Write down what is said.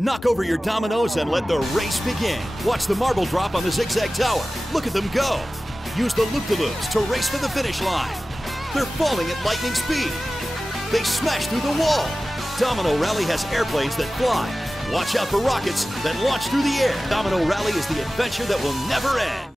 Knock over your dominoes and let the race begin. Watch the marble drop on the zigzag tower. Look at them go. Use the loop-de-loops to race for the finish line. They're falling at lightning speed. They smash through the wall. Domino Rally has airplanes that fly. Watch out for rockets that launch through the air. Domino Rally is the adventure that will never end.